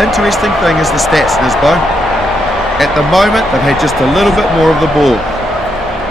interesting thing is the stats, Nisbo. At the moment, they've had just a little bit more of the ball.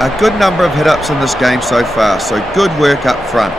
A good number of hit-ups in this game so far, so good work up front.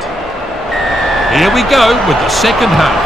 Here we go with the second half.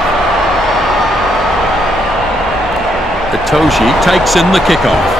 Itoje takes in the kickoff.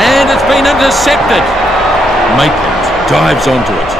And it's been intercepted. Maitland dives onto it.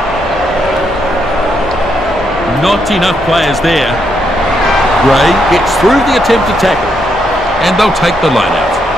Not enough players there. Gray gets through the attempted tackle. And they'll take the line out.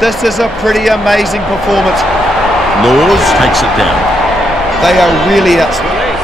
This is a pretty amazing performance. Laws takes it down. They are really outstanding.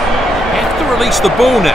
Have to release the ball now.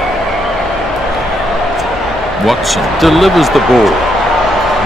Watson delivers the ball.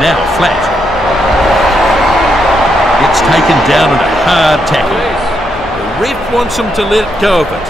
Now flat. It's taken down in a hard tackle. Ref wants him to let go of it.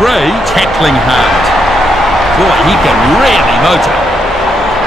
Gray tackling hard. Boy, he can really motor.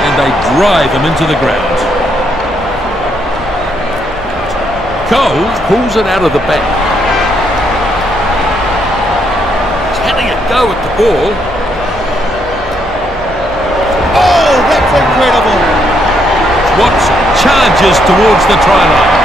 And they drive him into the ground. Cole pulls it out of the back. He's having a go at the ball. Oh, that's incredible. Watson charges towards the try line.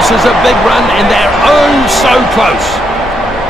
This is a big run and they're oh so close.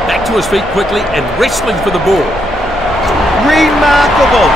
Back to his feet quickly and wrestling for the ball. Remarkable.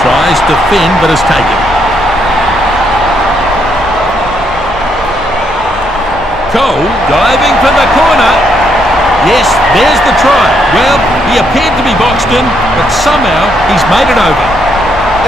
Tries to fend but is taken. Cole diving for the corner. Yes, there's the try. Well, he appeared to be boxed in, but somehow he's made it over.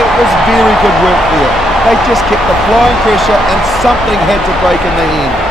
It was very good work there. They just kept applying pressure and something had to break in the end.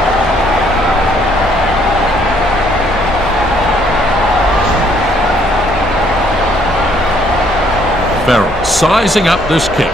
Farrell sizing up this kick.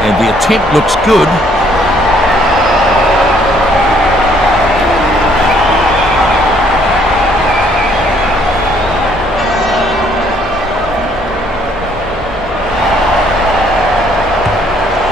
And the attempt looks good.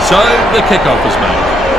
So the kickoff is made.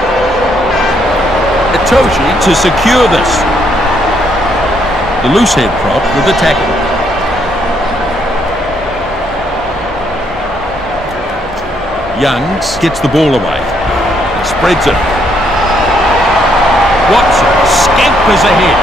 Itoje to secure this. The loose head prop with the tackle. Youngs gets the ball away. And spreads it. Watson scampers ahead.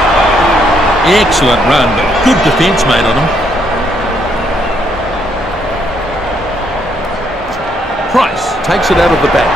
Excellent run, but good defence made on him. Price takes it out of the back.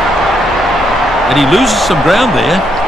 And he loses some ground there.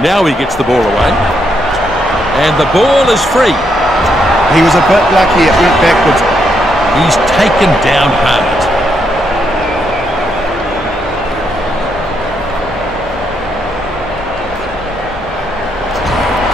Now he gets the ball away. And the ball is free. He was a bit lucky it went backwards. He's taken down hard.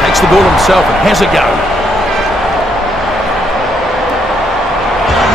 Takes the ball himself and has a go.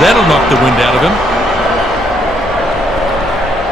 That'll knock the wind out of him.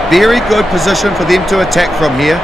Very good position for them to attack from here.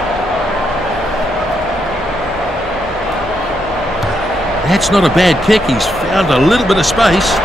That's not a bad kick. He's found a little bit of space.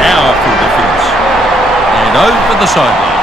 Powerful defence. And over the sideline.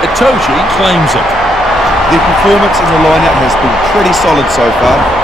Itoje claims it. Their performance in the lineup has been pretty solid so far.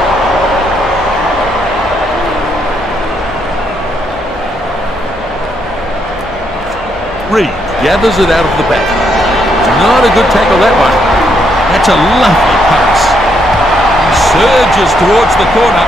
Reed gathers it out of the back. Not a good tackle that one. That's a lovely pass. He surges towards the corner.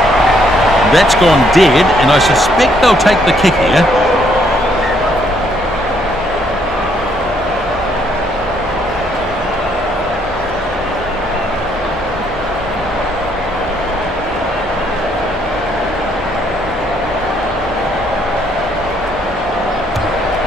That's gone dead, and I suspect they'll take the kick here.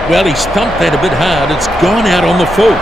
Well, he stumped that a bit hard. It's gone out on the full.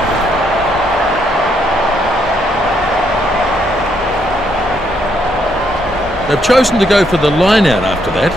They've chosen to go for the line out after that.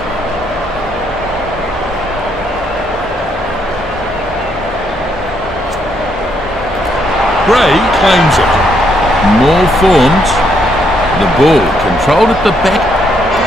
Gray claims it. More formed. The ball controlled at the back.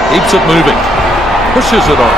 Keeps it moving. Pushes it on.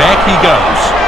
Back he goes.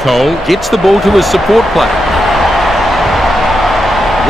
Cole gets the ball to his support player.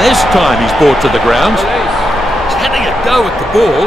This time he's brought to the ground. He's having a go at the ball.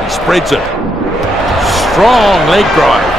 He spreads it. Strong leg drive.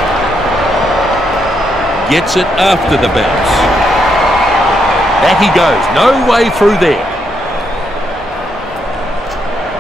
Gets it after the bounce. Back he goes. No way through there.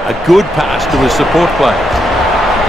A good pass to his support player.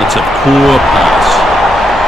It's a poor pass.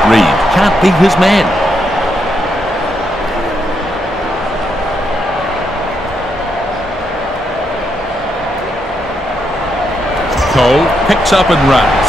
Reed can't beat his man. Cole picks up and runs.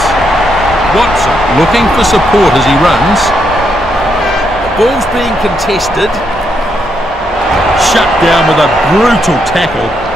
Watson looking for support as he runs. The ball's being contested. Shut down with a brutal tackle.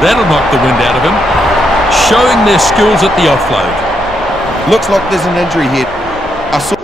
That'll knock the wind out of him. Showing their skills at the offload. Looks like there's an injury here. I saw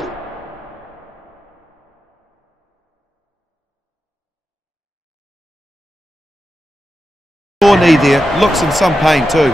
Poor knee there. Looks in some pain too.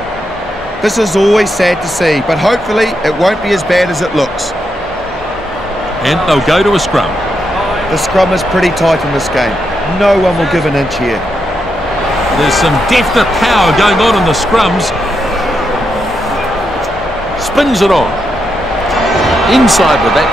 This is always sad to see, but hopefully it won't be as bad as it looks. And they'll go to a scrum. The scrum is pretty tight in this game. No one will give an inch here. There's some definite power going on in the scrums. Spins it on. Inside with that.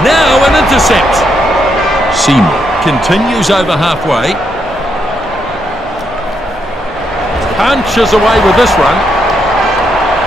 Now an intercept. Seymour continues over halfway. Punches away with this one.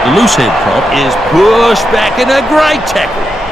The loose head prop is pushed back in a great tackle.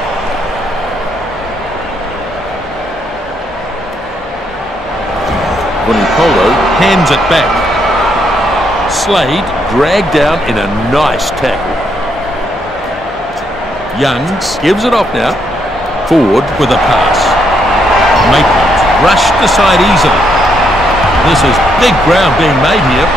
Vunipola hands it back. Slade dragged down in a nice tackle. Youngs gives it off now. Forward with a pass. Maitland rushed aside easily. This is big ground being made here.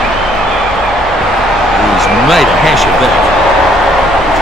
He's made a hash of that.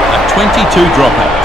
A 22 dropout.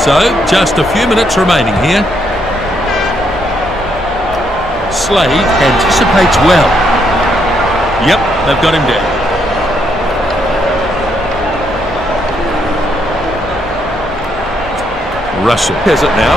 So, just a few minutes remaining here. Slade anticipates well. Yep, they've got him down. Russell has it now.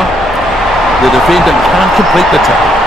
The defender can't complete the tackle.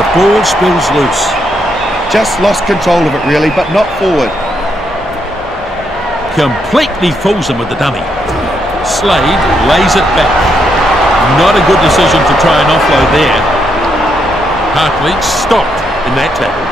The ball spills loose. Just lost control of it really, but not forward. Completely fools him with the dummy. Slade lays it back. Not a good decision to try and offload there. Hartley stopped in that tackle.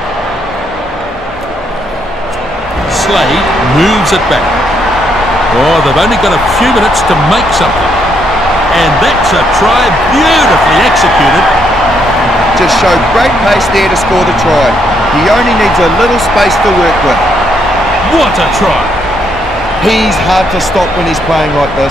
Slade moves it back. Oh, they've only got a few minutes to make something. And that's a try beautifully executed. Just showed great pace there to score the try. He only needs a little space to work with. What a try. He's hard to stop when he's playing like this.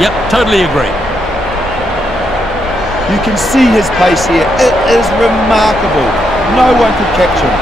Yep, totally agree. You can see his pace here. It is remarkable. No one could catch him.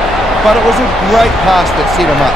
But it was a great pass that set him up.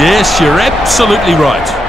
Yes, you're absolutely right.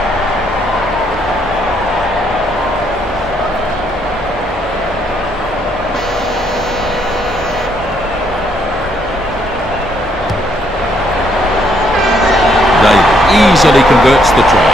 Easily converts the try.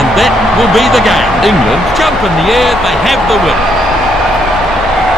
And that will be the game. England jump in the air, they have the win.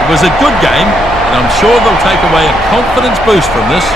It was a good game, and I'm sure they'll take away a confidence boost from this.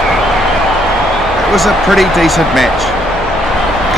It was a pretty decent match.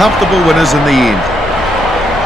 Comfortable winners in the end.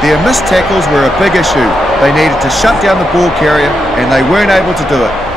Their missed tackles were a big issue. They needed to shut down the ball carrier, and they weren't able to do it.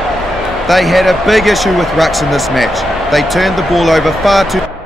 They had a big issue with rucks in this match. They turned the ball over far too...